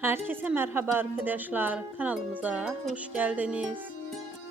Herkese merhaba arkadaşlar. Kanalımıza hoş geldiniz.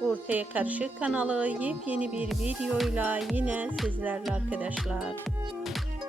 Ortaya Karışık kanalı yepyeni bir videoyla yine sizlerle arkadaşlar.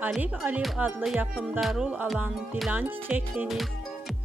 Alev Alev adlı yapımda rol alan Dilan Çiçek Deniz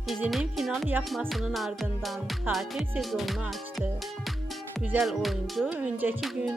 dizinin final yapmasının ardından tatil sezonunu açtı. Güzel oyuncu önceki gün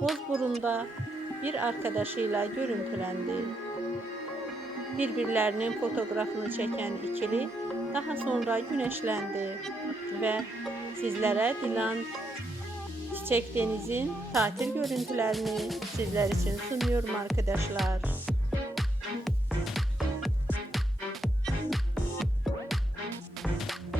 Bozburun'da bir arkadaşıyla görüntülendi. Birbirlerinin fotoğrafını çeken ikili daha sonra güneşlendi ve sizlere Dilan Çiçek Deniz'in tatil görüntülerini sizler için sunuyorum arkadaşlar.